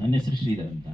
ನನ್ನ ಹೆಸರು ಶ್ರೀಧರ್ ಅಂತ.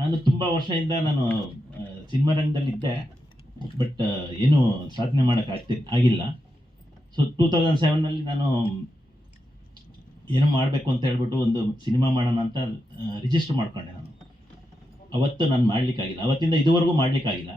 ನಾನು ತುಂಬ ವರ್ಷದಿಂದ ನಾನು ಸಿನಿಮಾ ರಂಗದಲ್ಲಿದ್ದೆ. ಬಟ್ ಏನು ಸಾಧನೆ ಮಾಡೋಕ್ಕಾಗ್ತಿ ಆಗಿಲ್ಲ. ಸೊ ಟೂ ತೌಸಂಡ್ ಸೆವೆನಲ್ಲಿ ನಾನು, ಏನೋ ಮಾಡಬೇಕು ಅಂತ ಹೇಳ್ಬಿಟ್ಟು ಒಂದು ಸಿನಿಮಾ ಮಾಡೋಣ ಅಂತ ರಿಜಿಸ್ಟರ್ ಮಾಡ್ಕೊಂಡೆ ನಾನು. ಅವತ್ತು ನಾನು ಮಾಡಲಿಕ್ಕಾಗಿಲ್ಲ ಅವತ್ತಿಂದ ಇದುವರೆಗೂ ಮಾಡಲಿಕ್ಕಾಗಿಲ್ಲ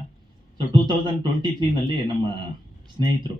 ಸೊ ಟೂ ತೌಸಂಡ್ ಟ್ವೆಂಟಿ ತ್ರೀನಲ್ಲಿ ನಮ್ಮ ಸ್ನೇಹಿತರು,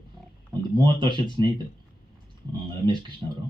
ಒಂದು ಮೂವತ್ತು ವರ್ಷದ ಸ್ನೇಹಿತರು ರಮೇಶ್ ಕೃಷ್ಣ ಅವರು.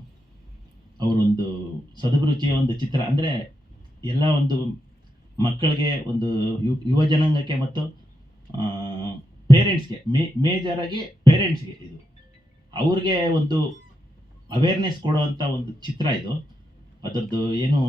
ಅವರೊಂದು ಸದಭಿರುಚಿಯ ಒಂದು ಚಿತ್ರ. ಅಂದರೆ ಎಲ್ಲ ಒಂದು ಮಕ್ಕಳಿಗೆ ಒಂದು ಯು, ಯುವ ಜನಾಂಗಕ್ಕೆ ಮತ್ತು ಪೇರೆಂಟ್ಸ್ಗೆ ಮೇ, ಮೇಜರಾಗಿ ಪೇರೆಂಟ್ಸ್ಗೆ ಇದು. ಅವ್ರಿಗೆ ಒಂದು ಅವೇರ್ನೆಸ್ ಕೊಡುವಂಥ ಒಂದು ಚಿತ್ರ ಇದು. ಅದರದ್ದು ಏನು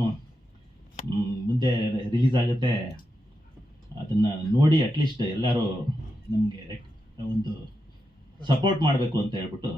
ಮುಂದೆ ರಿಲೀಸ್ ಆಗುತ್ತೆ. ಅದನ್ನು ನೋಡಿ ಅಟ್ಲೀಸ್ಟ್ ಎಲ್ಲರೂ ನಮಗೆ ಒಂದು ಸಪೋರ್ಟ್ ಮಾಡಬೇಕು ಅಂತ ಹೇಳ್ಬಿಟ್ಟು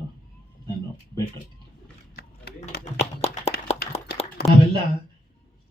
ನಾನು ಬೇಡ್ಕೊಳ್ತೀನಿ. ನಾವೆಲ್ಲ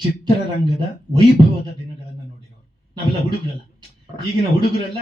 ಚಿತ್ರರಂಗದ ವೈಭವದ ದಿನಗಳನ್ನು ನೋಡಿರೋರು. ನಾವೆಲ್ಲ ಹುಡುಗರಲ್ಲ. ಈಗಿನ ಹುಡುಗರೆಲ್ಲ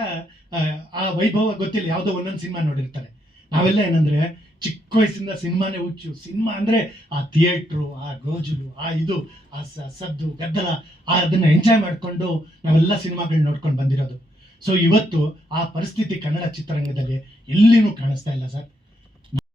ಆ, ವೈಭವ ಗೊತ್ತಿಲ್ಲ. ಯಾವುದೋ ಒಂದೊಂದು ಸಿನಿಮಾ ನೋಡಿರ್ತಾರೆ. ನಾವೆಲ್ಲ ಏನಂದ್ರೆ ಚಿಕ್ಕ ವಯಸ್ಸಿಂದ ಸಿನಿಮಾನೇ ಹುಚ್ಚು. ಸಿನಿಮಾ ಅಂದ್ರೆ ಆ ಥಿಯೇಟ್ರು ಆ ಗೋಜಲು ಆ ಇದು ಆ ಸದ್ದು ಗದ್ದಲ ಆ ಅದನ್ನ ಎಂಜಾಯ್ ಮಾಡ್ಕೊಂಡು ನಾವೆಲ್ಲ ಸಿನಿಮಾಗಳನ್ನ ನೋಡ್ಕೊಂಡು ಬಂದಿರೋದು. ಸೊ ಇವತ್ತು ಆ ಪರಿಸ್ಥಿತಿ ಕನ್ನಡ ಚಿತ್ರರಂಗದಲ್ಲಿ ಎಲ್ಲಿನೂ ಕಾಣಿಸ್ತಾ ಇಲ್ಲ ಸರ್.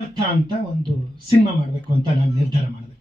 ಅರ್ಥ ಅಂತ ಒಂದು ಸಿನಿಮಾ ಮಾಡಬೇಕು ಅಂತ ನಾನು ನಿರ್ಧಾರ ಮಾಡಿದೆ.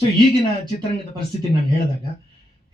ಸೊ ಈಗಿನ ಚಿತ್ರರಂಗದ ಪರಿಸ್ಥಿತಿ ನಾನು ಹೇಳಿದಾಗ,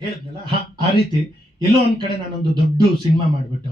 ಹೇಳಿದ್ನಲ್ಲ ಆ ರೀತಿ ಎಲ್ಲೋ ಒಂದ್ ಕಡೆ ನಾನೊಂದು ದೊಡ್ಡ ಸಿನಿಮಾ ಮಾಡಿಬಿಟ್ಟು,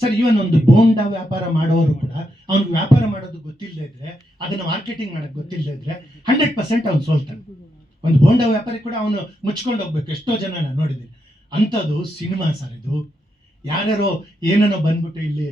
ಸರ್ ಇವನ್ ಒಂದು ಬೋಂಡ ವ್ಯಾಪಾರ ಮಾಡೋರು ಕೂಡ, ಅವ್ನಿಗೆ ವ್ಯಾಪಾರ ಮಾಡೋದು ಗೊತ್ತಿಲ್ಲದೆ ಇದ್ರೆ, ಅದನ್ನ ಮಾರ್ಕೆಟಿಂಗ್ ಮಾಡೋದು ಗೊತ್ತಿಲ್ಲದೆ ಇದ್ರೆ ಹಂಡ್ರೆಡ್ ಪರ್ಸೆಂಟ್ ಅವ್ನು ಸೋಲ್ತಾನೆ. ಒಂದು ಬೋಂಡ ವ್ಯಾಪಾರಿ ಕೂಡ ಅವನು ಮುಚ್ಕೊಂಡು ಹೋಗ್ಬೇಕು. ಎಷ್ಟೋ ಜನ ನಾನು ನೋಡಿದ್ದೀನಿ. ಅಂಥದ್ದು ಸಿನಿಮಾ ಸರ್ ಇದು. ಯಾರ್ಯಾರೋ ಏನೇನೋ ಬಂದ್ಬಿಟ್ಟು ಇಲ್ಲಿ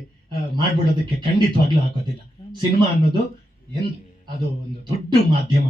ಮಾಡ್ಬಿಡೋದಕ್ಕೆ ಖಂಡಿತವಾಗ್ಲೂ ಹಾಕೋದಿಲ್ಲ. ಸಿನಿಮಾ ಅನ್ನೋದು ಎನ್ ಅದು ಒಂದು ದೊಡ್ಡ ಮಾಧ್ಯಮ.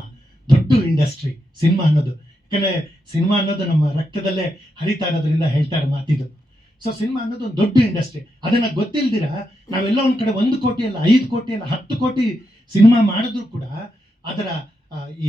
ದೊಡ್ಡ ಇಂಡಸ್ಟ್ರಿ ಸಿನಿಮಾ ಅನ್ನೋದು. ಯಾಕಂದ್ರೆ ಸಿನಿಮಾ ಅನ್ನೋದು ನಮ್ಮ ರಕ್ತದಲ್ಲೇ ಹರಿತಾ ಇರೋದ್ರಿಂದ ಹೇಳ್ತಾರೆ ಮಾತಿದು. ಸೊ ಸಿನಿಮಾ ಅನ್ನೋದು ಒಂದು ದೊಡ್ಡ ಇಂಡಸ್ಟ್ರಿ. ಅದನ್ನ ಗೊತ್ತಿಲ್ದಿರ, ನಾವೆಲ್ಲ ಒಂದು ಕಡೆ ಒಂದು ಕೋಟಿ ಅಲ್ಲ ಐದು ಕೋಟಿ ಅಲ್ಲ ಹತ್ತು ಕೋಟಿ ಸಿನಿಮಾ ಮಾಡಿದ್ರು ಕೂಡ ಅದರ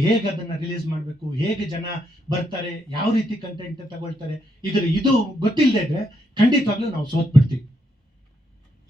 ಹೇಗೆ ಅದನ್ನ ರಿಲೀಸ್ ಮಾಡಬೇಕು, ಹೇಗೆ ಜನ ಬರ್ತಾರೆ, ಯಾವ ರೀತಿ ಕಂಟೆಂಟ್ ತಗೊಳ್ತಾರೆ, ಇದರ ಇದು ಗೊತ್ತಿಲ್ಲದೆ ಇದ್ರೆ ಖಂಡಿತವಾಗ್ಲೂ ನಾವು ಸೋತ್ ಬಿಡ್ತೀವಿ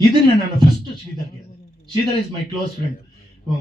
ಇದನ್ನ ನಾನು first Sridhar Sridhar is my close friend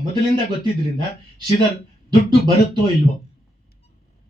ಮೊದಲಿಂದ ಗೊತ್ತಿದ್ರಿಂದ ಶ್ರೀಧರ್ ದುಡ್ಡು ಬರುತ್ತೋ ಇಲ್ವೋ?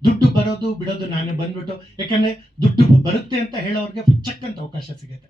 ದುಡ್ಡು ಬರೋದು ಬಿಡೋದು ನಾನು ಬಂದ್ಬಿಟ್ಟು, ಯಾಕಂದ್ರೆ ದುಡ್ಡು ಬರುತ್ತೆ ಅಂತ ಹೇಳೋರ್ಗೆ ಚಕ್ ಅವಕಾಶ ಸಿಗುತ್ತೆ.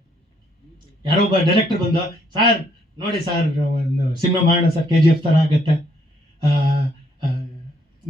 ಯಾರೋ ಒಬ್ಬ ಡೈರೆಕ್ಟರ್ ಬಂದು, ಸರ್, ನೋಡಿ ಸರ್, ಒಂದು ಸಿನಿಮಾ ಮಾಡೋಣ ಸರ್ ಕೆ ಜಿ ಎಫ್ ಥರ ಆಗುತ್ತೆ.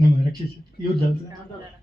ನಮ್ಮ ರಕ್ಷಿಸ್ ಇವ್ರದ್ದು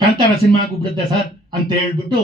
ಕಾಂತಾರ ಸಿನಿಮಾ ಆಗೋಗ್ಬಿಡುತ್ತೆ ಸರ್ ಅಂತ ಹೇಳ್ಬಿಟ್ಟು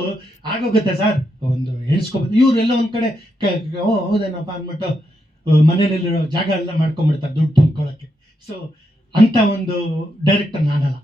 ಆಗೋಗುತ್ತೆ ಸರ್. ಒಂದು ಎಣಿಸ್ಕೊಬೋದು. ಇವರೆಲ್ಲ ಒಂದ್ ಕಡೆ ಓ, ಹೌದೇನಪ್ಪ ಅಂದ್ಬಿಟ್ಟು ಮನೇಲಿರೋ ಜಾಗ ಎಲ್ಲ ಮಾಡ್ಕೊಂಡ್ಬಿಡ್ತಾರೆ ದುಡ್ಡು ತುಂಬ್ಕೊಳ್ಳೋಕ್ಕೆ. ಸೊ ಅಂತ ಒಂದು ಡೈರೆಕ್ಟರ್ ನಾನಲ್ಲ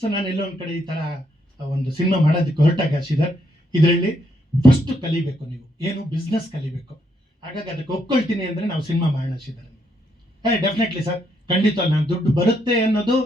ಸೊ ನಾನು ಎಲ್ಲೋ ಒಂದು ಕಡೆ ಈ ಥರ ಒಂದು ಸಿನಿಮಾ ಮಾಡೋದಕ್ಕೆ ಹೊರಟಾಗ ಶ್ರೀಧರ್ ಇದರಲ್ಲಿ ಫಸ್ಟ್ ಕಲಿಬೇಕು ನೀವು. ಏನು ಬಿಸ್ನೆಸ್ ಕಲಿಬೇಕು. ಹಾಗಾಗಿ ಅದಕ್ಕೆ ಒಪ್ಕೊಳ್ತೀನಿ ಅಂದರೆ ನಾವು ಸಿನಿಮಾ ಮಾಡೋಣ ಶ್ರೀಧರ್ ಏ ಡೆಫಿನೆಟ್ಲಿ ಸರ್ ಖಂಡಿತ ನಾನು ದುಡ್ಡು ಬರುತ್ತೆ ಅನ್ನೋದು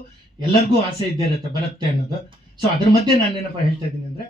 ಎಲ್ಲರಿಗೂ ಆಸೆ ಇದ್ದೇ ಇರುತ್ತೆ, ಬರುತ್ತೆ ಅನ್ನೋದು. ಸೊ ಅದ್ರ ಮಧ್ಯೆ ನಾನು ಏನಪ್ಪ ಹೇಳ್ತಾ ಇದ್ದೀನಿ ಅಂದರೆ,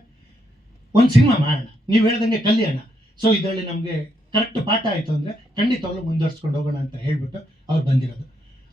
ಒಂದು ಸಿನಿಮಾ ಮಾಡೋಣ. ನೀವು ಹೇಳ್ದಂಗೆ ಕಲಿಯೋಣ. ಸೊ ಇದರಲ್ಲಿ ನಮಗೆ ಕರೆಕ್ಟ್ ಪಾಠ ಆಯಿತು ಅಂದರೆ ಖಂಡಿತವಾಗ್ಲೂ ಮುಂದುವರ್ಸ್ಕೊಂಡು ಹೋಗೋಣ ಅಂತ ಹೇಳ್ಬಿಟ್ಟು ಅವ್ರು ಬಂದಿರೋದು.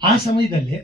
ಆ ಸಮಯದಲ್ಲಿ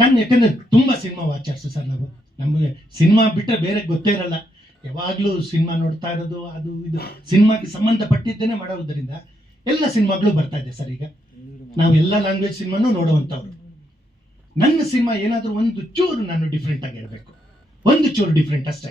ನಾನು ಯಾಕಂದ್ರೆ ತುಂಬ ಸಿನಿಮಾ ವಾಚರ್ಸ್ ಸರ್ ನಾವು. ನಮಗೆ ಸಿನಿಮಾ ಬಿಟ್ಟರೆ ಬೇರೆ ಗೊತ್ತೇ ಇರಲ್ಲ. ಯಾವಾಗಲೂ ಸಿನಿಮಾ ನೋಡ್ತಾ ಇರೋದು, ಅದು ಇದು. ಸಿನಿಮಾಗೆ ಸಂಬಂಧಪಟ್ಟಿದ್ದೇನೆ ಮಾಡೋದ್ರಿಂದ ಎಲ್ಲ ಸಿನಿಮಾಗಳು ಬರ್ತಾ ಇದೆ ಸರ್ ಈಗ. ನಾವು ಎಲ್ಲ ಲ್ಯಾಂಗ್ವೇಜ್ ಸಿನಿಮಾನು ನೋಡುವಂಥವ್ರು. ನನ್ನ ಸಿನಿಮಾ ಏನಾದರೂ ಒಂದು ಚೂರು ನಾನು ಡಿಫ್ರೆಂಟ್ ಆಗಿರಬೇಕು ಒಂದು ಚೂರು ಡಿಫ್ರೆಂಟ್ ಅಷ್ಟೇ.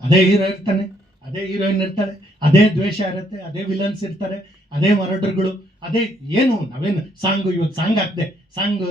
ಅದೇ ಹೀರೋ ಇರ್ತಾನೆ, ಅದೇ ಹೀರೋಯಿನ್ ಇರ್ತಾರೆ ಅದೇ ದ್ವೇಷ ಇರುತ್ತೆ, ಅದೇ ವಿಲನ್ಸ್ ಇರ್ತಾರೆ, ಅದೇ ಮರಡರ್ಗಳು ಅದೇ ಏನು ನಾವೇನು ಸಾಂಗು ಇವತ್ತು ಸಾಂಗ್ ಹಾಕ್ದೆ ಸಾಂಗ್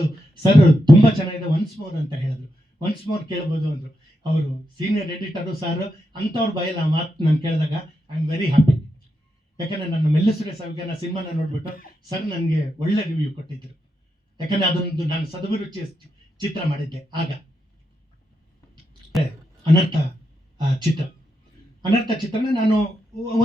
ಸರ್ ತುಂಬಾ ಚೆನ್ನಾಗಿದೆ. ಒನ್ಸ್ ಮೋರ್ ಅಂತ ಹೇಳಿದ್ರು. ಒನ್ಸ್ ಮೋರ್ ಕೇಳ್ಬೋದು ಅಂದರು. ಅವರು ಸೀನಿಯರ್ ಎಡಿಟರು ಸರ್ ಅಂಥವ್ರ ಬಾಯಲ್ಲಿ ಆ ಮಾತು ನಾನು ಕೇಳಿದಾಗ ಐ ಆಮ್ ವೆರಿ ಹ್ಯಾಪಿ ಯಾಕಂದ್ರೆ ನನ್ನ ಮೆಲ್ಲುಸುರೆ ಸಾವಿಗೆ ನಾನು ಸಿನಿಮಾನ ನೋಡ್ಬಿಟ್ಟು ಸರ್ ನನಗೆ ಒಳ್ಳೆ ರಿವ್ಯೂ ಕೊಟ್ಟಿದ್ದರು ಯಾಕಂದ್ರೆ ಅದೊಂದು ನಾನು ಸದಭಿರುಚಿ ಚಿತ್ರ ಮಾಡಿದ್ದೆ ಆಗ. ಅನರ್ಥ ಚಿತ್ರ. ಅನರ್ಥ ಚಿತ್ರನ ನಾನು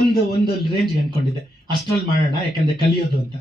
ಒಂದು ಒಂದು ರೇಂಜ್ಗೆ ಅಂದ್ಕೊಂಡಿದ್ದೆ ಅಷ್ಟರಲ್ಲಿ ಮಾಡೋಣ, ಯಾಕಂದ್ರೆ ಕಲಿಯೋದು ಅಂತ.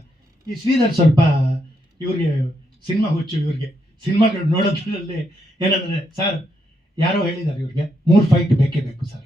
ಈ ಶ್ರೀಧರ್ ಸ್ವಲ್ಪ ಇವ್ರಿಗೆ ಸಿನಿಮಾ ಹುಚ್ಚು ಇವ್ರಿಗೆ. ಸಿನಿಮಾಗಳು ನೋಡೋದ್ರಲ್ಲಿ ಏನಂದರೆ, ಸರ್, ಯಾರೋ ಹೇಳಿದ್ದಾರೆ ಇವ್ರಿಗೆ. ಮೂರು ಫೈಟ್ ಬೇಕೇ ಬೇಕು, ಸರ್.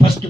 ಫಸ್ಟು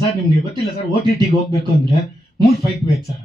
ಸರ್, ನಿಮಗೆ ಗೊತ್ತಿಲ್ಲ, ಸರ್ ಒ ಟಿ ಟಿಗೆ ಹೋಗ್ಬೇಕು ಅಂದರೆ ಮೂರು ಫೈಟ್ ಬೇಕು, ಸರ್.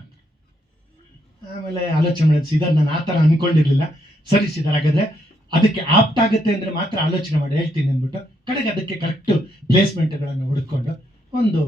ಆಮೇಲೆ ಆಲೋಚನೆ ಮಾಡಿದ ಸೀದಾ ನಾನು ಆ ಥರ ಅಂದ್ಕೊಂಡಿರಲಿಲ್ಲ ಸರಿ ಸಿದ್ಧಾರ್ ಹಾಗಾದರೆ ಅದಕ್ಕೆ ಆಪ್ಟ್ ಆಗುತ್ತೆ ಅಂದರೆ ಮಾತ್ರ ಆಲೋಚನೆ ಮಾಡಿ, ಹೇಳ್ತೀನಿ ಅಂದ್ಬಿಟ್ಟು ಕಡೆಗೆ ಅದಕ್ಕೆ ಕರೆಕ್ಟ್ ಪ್ಲೇಸ್ಮೆಂಟ್ಗಳನ್ನು ಹುಡುಕೊಂಡು ಒಂದು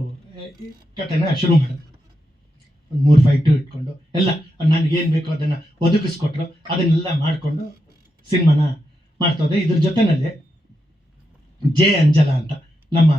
ಕಥೆನ ಶುರು ಮಾಡಿದೆ ಒಂದು ಮೂರು ಫೈಟು ಇಟ್ಕೊಂಡು, ಎಲ್ಲ ನನಗೇನು ಬೇಕೋ ಅದನ್ನು ಒದಗಿಸ್ಕೊಟ್ರು, ಅದನ್ನೆಲ್ಲ ಮಾಡಿಕೊಂಡು ಸಿನಿಮಾನ ಮಾಡ್ತಾ ಹೋದೆ. ಇದ್ರ ಜೊತೆನಲ್ಲಿ ಜೆ ಅಂಜಲ ಅಂತ ನಮ್ಮ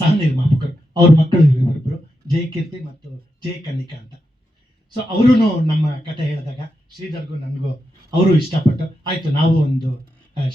ಸಹ ನಿರ್ಮಾಪಕರು, ಅವ್ರ ಮಕ್ಕಳು ಇವರಿಬ್ಬರು ಜಯ ಕೀರ್ತಿ ಮತ್ತು ಜೈ ಕನ್ನಿಕಾ ಅಂತ. ಸೊ ಅವರು ನಮ್ಮ ಕತೆ ಹೇಳಿದಾಗ ಶ್ರೀಧರ್ಗೂ ನನಗೂ ಅವರು ಇಷ್ಟಪಟ್ಟು, ಆಯಿತು, ನಾವು ಒಂದು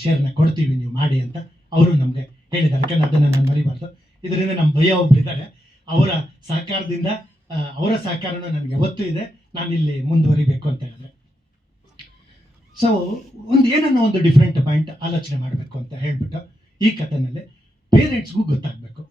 ಶೇರ್ನ ಕೊಡ್ತೀವಿ, ನೀವು ಮಾಡಿ ಅಂತ ಅವರು ನಮಗೆ ಹೇಳಿದ್ದಾರೆ. ಯಾಕಂದ್ರೆ ಅದನ್ನು ನಾನು ಮರಿಬಾರ್ದು. ಇದರಿಂದ ನಮ್ಮ ಭಯ ಒಬ್ಬರಿದ್ದಾರೆ ಅವರ ಸಹಕಾರದಿಂದ ಅವರ ಸಹಕಾರನೂ ನನಗೆ ಯಾವತ್ತೂ ಇದೆ. ನಾನು ಇಲ್ಲಿ ಮುಂದುವರಿಬೇಕು ಅಂತ ಹೇಳಿದ್ರೆ ಸೊ ಒಂದು ಏನನ್ನೋ ಒಂದು ಡಿಫ್ರೆಂಟ್ ಪಾಯಿಂಟ್ ಆಲೋಚನೆ ಮಾಡಬೇಕು ಅಂತ ಹೇಳ್ಬಿಟ್ಟು ಈ ಕಥೆನಲ್ಲಿ ಪೇರೆಂಟ್ಸ್ಗೂ ಗೊತ್ತಾಗಬೇಕು.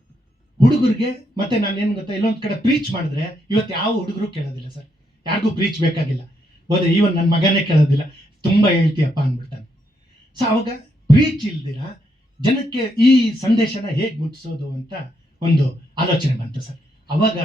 ಹುಡುಗರಿಗೆ, ಮತ್ತೆ ನಾನು ಏನು ಗೊತ್ತಾ, ಇಲ್ಲೊಂದು ಕಡೆ ಪ್ರೀಚ್ ಮಾಡಿದ್ರೆ ಇವತ್ತು ಯಾವ ಹುಡುಗರು ಕೇಳೋದಿಲ್ಲ ಸರ್. ಯಾರಿಗೂ ಪ್ರೀಚ್ ಬೇಕಾಗಿಲ್ಲ. ಹೋದ ಈವನ್ ನನ್ನ ಮಗನೇ ಕೇಳೋದಿಲ್ಲ. ತುಂಬ ಹೇಳ್ತೀಯಪ್ಪ ಅಂದ್ಬಿಡ್ತಾನೆ. ಸೊ ಅವಾಗ ಪ್ರೀಚ್ ಇಲ್ದಿರ, ಜನಕ್ಕೆ ಈ ಸಂದೇಶನ ಹೇಗೆ ಮುಟ್ಟಿಸೋದು ಅಂತ ಒಂದು ಆಲೋಚನೆ ಬಂತು ಸರ್. ಅವಾಗ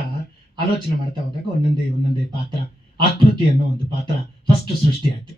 ಆಲೋಚನೆ ಮಾಡ್ತಾ ಹೋದಾಗ ಒಂದೊಂದೇ ಒಂದೊಂದೇ ಪಾತ್ರ, ಆಕೃತಿ ಅನ್ನೋ ಒಂದು ಪಾತ್ರ ಫಸ್ಟ್ ಸೃಷ್ಟಿ ಆಯ್ತು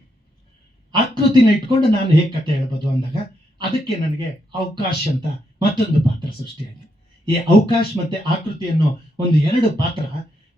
ಆಕೃತಿನ ಇಟ್ಕೊಂಡು ನಾನು ಹೇಗೆ ಕತೆ ಹೇಳ್ಬೋದು ಅಂದಾಗ ಅದಕ್ಕೆ ನನಗೆ ಅವಕಾಶ ಅಂತ ಮತ್ತೊಂದು ಪಾತ್ರ ಸೃಷ್ಟಿಯಾಗಿದೆ ಈ ಅವಕಾಶ ಮತ್ತೆ ಆಕೃತಿ ಅನ್ನೋ ಒಂದು ಎರಡು ಪಾತ್ರ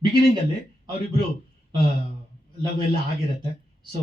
ಬಿಗಿನಿಂಗ್ ಅಲ್ಲಿ ಅವರಿಬ್ರು ಲವ್ ಎಲ್ಲ ಆಗಿರತ್ತೆ. ಸೊ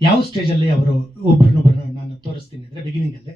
ಯಾವ ಸ್ಟೇಜಲ್ಲಿ ಅವರು ಒಬ್ರನ್ನೊಬ್ಬರನ್ನ ನಾನು ತೋರಿಸ್ತೀನಿ ಅಂದ್ರೆ ಬಿಗಿನಿಂಗ್ ಅಲ್ಲಿ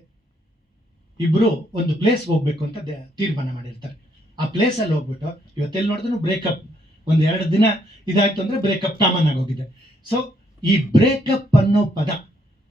ಇಬ್ರು ಒಂದು ಪ್ಲೇಸ್ಗೆ ಹೋಗ್ಬೇಕು ಅಂತ ತೀರ್ಮಾನ ಮಾಡಿರ್ತಾರೆ. ಆ ಪ್ಲೇಸಲ್ಲಿ ಹೋಗ್ಬಿಟ್ಟು ಇವತ್ತೆಲ್ಲಿ ನೋಡಿದ್ರು ಬ್ರೇಕಪ್ ಒಂದು ಎರಡು ದಿನ ಇದಾಯ್ತು ಅಂದ್ರೆ ಬ್ರೇಕಪ್ ಕಾಮನ್ ಆಗೋಗಿದೆ ಸೊ ಈ ಬ್ರೇಕಪ್ ಅನ್ನೋ ಪದ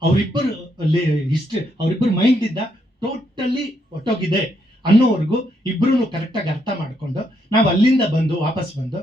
ಅವರಿಬ್ಬರು ಅಲ್ಲಿ ಹಿಸ್ಟ್ರಿ ಅವರಿಬ್ಬರು ಮೈಂಡಿಂದ ಟೋಟಲಿ ಒಟ್ಟೋಗಿದೆ ಅನ್ನೋವರೆಗೂ ಇಬ್ಬರೂ ಕರೆಕ್ಟಾಗಿ ಅರ್ಥ ಮಾಡಿಕೊಂಡು ನಾವು ಅಲ್ಲಿಂದ ಬಂದು, ವಾಪಸ್ ಬಂದು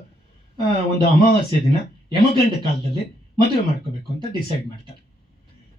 ಒಂದು ಅಮಾವಾಸ್ಯೆ ದಿನ ಯಮಗಂಡ ಕಾಲದಲ್ಲಿ ಮದುವೆ ಮಾಡ್ಕೋಬೇಕು ಅಂತ ಡಿಸೈಡ್ ಮಾಡ್ತಾರೆ.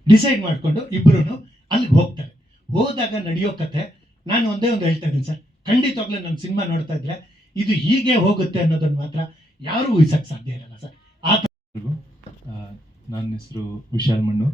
ಡಿಸೈಡ್ ಮಾಡಿಕೊಂಡು ಇಬ್ಬರೂ ಅಲ್ಲಿಗೆ ಹೋಗ್ತಾರೆ. ಹೋದಾಗ ನಡೆಯೋ ಕತೆ, ನಾನು ಒಂದೇ ಒಂದು ಹೇಳ್ತಾ ಇದ್ದೀನಿ ಸರ್. ಖಂಡಿತವಾಗ್ಲೂ ನನ್ನ ಸಿನಿಮಾ ನೋಡ್ತಾ ಇದ್ರೆ ಇದು ಹೀಗೆ ಹೋಗುತ್ತೆ ಅನ್ನೋದನ್ನ ಮಾತ್ರ ಯಾರೂ ಊಹಿಸಕ್ಕೆ ಸಾಧ್ಯ ಇರಲ್ಲ ಸರ್. ನನ್ನ ಹೆಸರು ವಿಶಾಲ್ ಮಣ್ಣು.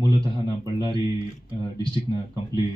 ಮೂಲತಃ ನಾ ಬಳ್ಳಾರಿ ಡಿಸ್ಟಿಕ್ನ ಕಂಪ್ಲಿ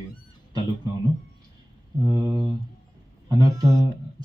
ತಾಲೂಕ್ನವನು. ಅನಾಥ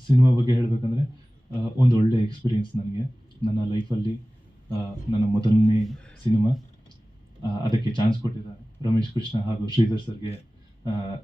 ಸಿನಿಮಾ ಬಗ್ಗೆ ಹೇಳಬೇಕಂದ್ರೆ ಒಂದು ಒಳ್ಳೆ ಎಕ್ಸ್ಪೀರಿಯನ್ಸ್ ನನಗೆ. ನನ್ನ ಲೈಫಲ್ಲಿ ನನ್ನ ಮೊದಲನೇ ಸಿನಿಮಾ. ಅದಕ್ಕೆ ಚಾನ್ಸ್ ಕೊಟ್ಟಿದ್ದ ರಮೇಶ್ ಕೃಷ್ಣ ಹಾಗೂ ಶ್ರೀಧರ್ ಸರ್ಗೆ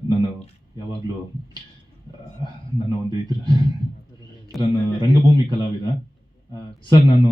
ನಾನು ಯಾವಾಗಲೂ ನನ್ನ ಒಂದು ಇದ್ರ ನಾನು ರಂಗಭೂಮಿ ಕಲಾವಿದ. ಸರ್, ನಾನು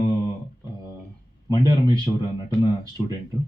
ಮಂಡ್ಯ ರಮೇಶ್ ಅವರ ನಟನ ಸ್ಟೂಡೆಂಟು.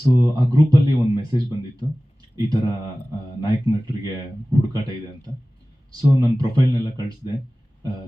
ಸೊ ಆ ಗ್ರೂಪಲ್ಲಿ ಒಂದು ಮೆಸೇಜ್ ಬಂದಿತ್ತು. ಈ ಥರ ನಾಯಕ್ ನಟರಿಗೆ ಹುಡುಕಾಟ ಇದೆ ಅಂತ. ಸೊ ನನ್ನ ಪ್ರೊಫೈಲ್ನೆಲ್ಲ ಕಳಿಸಿದೆ.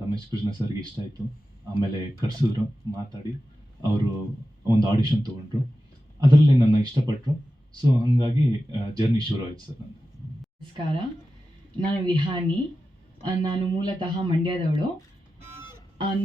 ರಮೇಶ್ ಕೃಷ್ಣ ಸರ್ಗೆ ಇಷ್ಟ ಆಯಿತು. ಆಮೇಲೆ ಕರೆಸಿದ್ರು, ಮಾತಾಡಿ. ಅವರು ಒಂದು ಆಡಿಷನ್ ತೊಗೊಂಡ್ರು. ಅದರಲ್ಲಿ ನನ್ನ ಇಷ್ಟಪಟ್ಟರು ಸೊ ಹಾಗಾಗಿ ಜರ್ನಿ ಶುರು ಆಯಿತು ಸರ್ ನಮಸ್ಕಾರ. ನಾನು ವಿಹಾನಿ ನಾನು ಮೂಲತಃ ಮಂಡ್ಯದವಳು.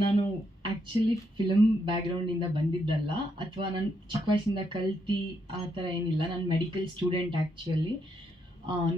ನಾನು ಆ್ಯಕ್ಚುಲಿ ಫಿಲಮ್ ಬ್ಯಾಕ್ಗ್ರೌಂಡಿಂದ ಬಂದಿದ್ದಲ್ಲ, ಅಥವಾ ನಾನು ಚಿಕ್ಕ ವಯಸ್ಸಿಂದ ಕಲ್ತಿ ಆ ಥರ ಏನಿಲ್ಲ. ನಾನು ಮೆಡಿಕಲ್ ಸ್ಟೂಡೆಂಟ್ ಆ್ಯಕ್ಚುಲಿ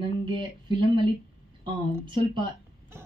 ನನಗೆ ಫಿಲಮಲ್ಲಿ ಸ್ವಲ್ಪ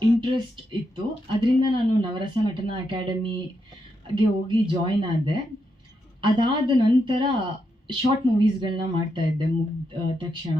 ಇಂಟ್ರೆಸ್ಟ್ ಇತ್ತು. ಅದರಿಂದ ನಾನು ನವರಸ ನಟನ ಅಕಾಡೆಮಿಗೆ ಹೋಗಿ ಜಾಯ್ನ್ ಆದೆ. ಅದಾದ ನಂತರ ಶಾರ್ಟ್ ಮೂವೀಸ್ಗಳನ್ನ ಮಾಡ್ತಾ ಇದ್ದೆ ಮುಗ್ದ ತಕ್ಷಣ.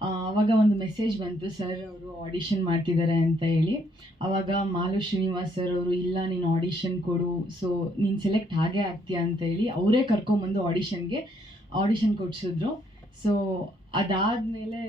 ಆ, ಅವಾಗ ಒಂದು ಮೆಸೇಜ್ ಬಂತು ಸರ್ ಅವರು ಆಡಿಷನ್ ಮಾಡ್ತಿದ್ದಾರೆ ಅಂತ ಹೇಳಿ. ಆವಾಗ ಮಾಲು ಶ್ರೀನಿವಾಸ್ ಸರ್ ಅವರು ಇಲ್ಲ ನೀನು ಆಡಿಷನ್ ಕೊಡು. ಸೊ ನೀನು ಸೆಲೆಕ್ಟ್ ಹಾಗೆ ಆಗ್ತೀಯಾ? ಅಂತ ಹೇಳಿ ಅವರೇ ಕರ್ಕೊಂಬಂದು ಆಡಿಷನ್ಗೆ ಆಡಿಷನ್ ಕೊಡಿಸಿದ್ರು. ಸೊ ಅದಾದಮೇಲೆ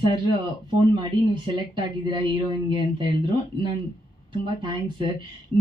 ಸರ್ ಫೋನ್ ಮಾಡಿ ನೀವು ಸೆಲೆಕ್ಟ್ ಆಗಿದ್ದೀರಾ ಹೀರೋಯಿನ್ಗೆ ಅಂತ ಹೇಳಿದ್ರು. ನಾನು ತುಂಬ ಥ್ಯಾಂಕ್ಸ್ ಸರ್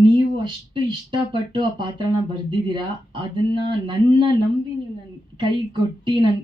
ನೀವು ಅಷ್ಟು ಇಷ್ಟಪಟ್ಟು ಆ ಪಾತ್ರನ ಬರೆದಿದ್ದೀರಾ? ಅದನ್ನು ನನ್ನ ನಂಬಿ ನೀವು ನನ್ನ ಕೈ ಕೊಟ್ಟು ನನ್ನ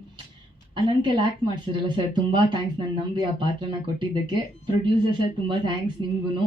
ನನ್ನ ಕೈಲಿ ಆ್ಯಕ್ಟ್ ಮಾಡಿಸಿರಲ್ಲ ಸರ್ ತುಂಬ ಥ್ಯಾಂಕ್ಸ್ ನನ್ನ ನಂಬಿ ಆ ಪಾತ್ರನ ಕೊಟ್ಟಿದ್ದಕ್ಕೆ. ಪ್ರೊಡ್ಯೂಸರ್ ಸರ್ ತುಂಬ ಥ್ಯಾಂಕ್ಸ್ ನಿಮಗೂ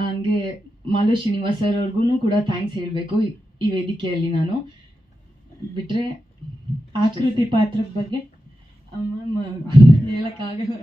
ಹಂಗೆ ಮಾಲು ಶ್ರೀನಿವಾಸ್ ಸರ್ ಅವ್ರಿಗೂ ಕೂಡ ಥ್ಯಾಂಕ್ಸ್ ಹೇಳಬೇಕು ಈ ವೇದಿಕೆಯಲ್ಲಿ ನಾನು. ಬಿಟ್ಟರೆ ಆಕೃತಿ ಪಾತ್ರದ ಬಗ್ಗೆ? ಮ್ಯಾಮ್ ಹೇಳೋಕ್ಕಾಗಲ್ಲ.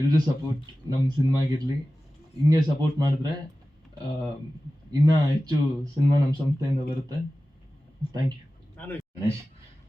ಎಲ್ಲರೂ ಸಪೋರ್ಟ್ ನಮ್ಮ ಸಿನಿಮಾಗಿರಲಿ ಹಿಂಗೆ ಸಪೋರ್ಟ್ ಮಾಡಿದ್ರೆ ಇನ್ನ ಹೆಚ್ಚು ಸಿನಿಮಾ ನಮ್ಮ ಸಂಸ್ಥೆಯಿಂದ ಬರುತ್ತೆ. ಥ್ಯಾಂಕ್ ಯು ನಾನು ಗಣೇಶ್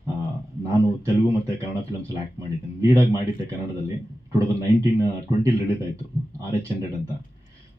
ಆ, ನಾನು ತೆಲುಗು ಮತ್ತು ಕನ್ನಡ ಫಿಲಮ್ಸಲ್ಲಿ ಆ್ಯಕ್ಟ್ ಮಾಡಿದ್ದೀನಿ. ಲೀಡಾಗಿ ಮಾಡಿದ್ದೆ ಕನ್ನಡದಲ್ಲಿ. ಟು ತೌಸಂಡ್ ನೈನ್ಟೀನ್ ಟ್ವೆಂಟಿಲಿ ರಿಲೀಸ್ ಆಯಿತು. ಆರ್ ಎಚ್ ಹಂಡ್ರೆಡ್ ಅಂತ.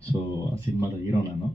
ಸೊ ಆ ಸಿನಿಮಾದ ಹೀರೋ ನಾನು.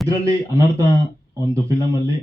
ಇದರಲ್ಲಿ ಅನರ್ಥ ಒಂದು ಫಿಲಮಲ್ಲಿ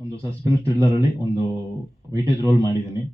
ಒಂದು ಸಸ್ಪೆನ್ಸ್ ಥ್ರಿಲ್ಲರಲ್ಲಿ ಒಂದು ವೈಟೇಜ್ ರೋಲ್ ಮಾಡಿದ್ದೀನಿ.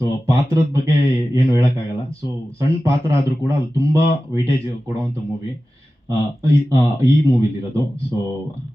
ಸೊ ಪಾತ್ರದ ಬಗ್ಗೆ ಏನು ಹೇಳೋಕ್ಕಾಗಲ್ಲ. ಸೊ ಸಣ್ಣ ಪಾತ್ರ ಆದರೂ ಕೂಡ ಅದು ತುಂಬ ವೈಟೇಜ್ ಕೊಡೋವಂಥ ಮೂವಿ ಈ ಮೂವಿಲಿರೋದು. ಸೊ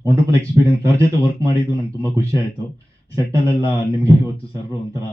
ವಂಡರ್ಫುಲ್ ಎಕ್ಸ್ಪೀರಿಯನ್ಸ್ ಸರ್ ಜೊತೆ ವರ್ಕ್ ಮಾಡಿದ್ದು ನಂಗೆ ತುಂಬ ಖುಷಿ ಆಯಿತು. ಸೆಟ್ಟಲ್ಲೆಲ್ಲ ನಿಮಗೆ ಇವತ್ತು ಸರ್ ಒಂಥರ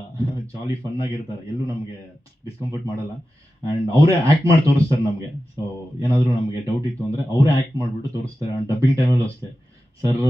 ಜಾಲಿ ಫನ್ ಆಗಿರ್ತಾರೆ. ಎಲ್ಲೂ ನಮಗೆ ಡಿಸ್ಕಂಫರ್ಟ್ ಮಾಡಲ್ಲ. ಆ್ಯಂಡ್ ಅವರೇ ಆ್ಯಕ್ಟ್ ಮಾಡಿ ತೋರಿಸ್ತಾರೆ ನಮಗೆ. ಸೊ ಏನಾದರೂ ನಮಗೆ ಡೌಟ್ ಇತ್ತು ಅಂದರೆ ಅವರೇ ಆ್ಯಕ್ಟ್ ಮಾಡಿಬಿಟ್ಟು ತೋರಿಸ್ತಾರೆ. ಆ್ಯಂಡ್ ಡಬ್ಬಿಂಗ್ ಟೈಮಲ್ಲೂ ಅಷ್ಟೇ. ಸರ್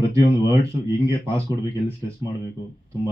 ಪ್ರತಿಯೊಂದು ವರ್ಡ್ಸು ಹೆಂಗೆ ಪಾಸ್ ಕೊಡಬೇಕು, ಎಲ್ಲಿ ಸ್ಟ್ರೆಸ್ ಮಾಡಬೇಕು, ತುಂಬ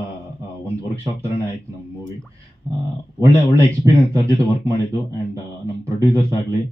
ಒಂದು ವರ್ಕ್ಶಾಪ್ ಥರನೇ ಆಯಿತು ನಮ್ಮ ಮೂವಿ ಒಳ್ಳೆ ಒಳ್ಳೆ ಎಕ್ಸ್ಪೀರಿಯನ್ಸ್ ಸರ್ ಜೊತೆ ವರ್ಕ್ ಮಾಡಿದ್ದು. ಆ್ಯಂಡ್ ನಮ್ಮ ಪ್ರೊಡ್ಯೂಸರ್ಸ್ ಆಗಲಿ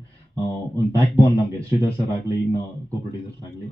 ಒಂದು ಬ್ಯಾಕ್ ಬೋನ್ ನಮಗೆ, ಶ್ರೀಧರ್ ಸರ್ ಆಗಲಿ, ಇನ್ನು ಕೋ ಪ್ರೊಡ್ಯೂಸರ್ಸ್ ಆಗಲಿ.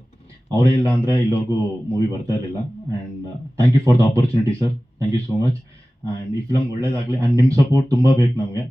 ಅವರೇ ಇಲ್ಲ ಅಂದರೆ ಇಲ್ಲಿವರೆಗೂ ಮೂವಿ ಬರ್ತಾ ಇರಲಿಲ್ಲ. And thank you for the opportunity sir thank you so much and ಈ ಫಿಲಮ್ ಒಳ್ಳೇದಾಗಲಿ ಆ್ಯಂಡ್ ನಿಮ್ಮ ಸಪೋರ್ಟ್ ತುಂಬ ಬೇಕು ನಮಗೆ.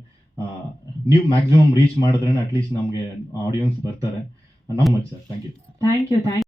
ನೀವು ಮ್ಯಾಕ್ಸಿಮಮ್ ರೀಚ್ ಮಾಡಿದ್ರೆ ಅಟ್ಲೀಸ್ಟ್ ನಮಗೆ ಆಡಿಯನ್ಸ್ ಬರ್ತಾರೆ. ನಮ್ಮ sir thank you thank you thank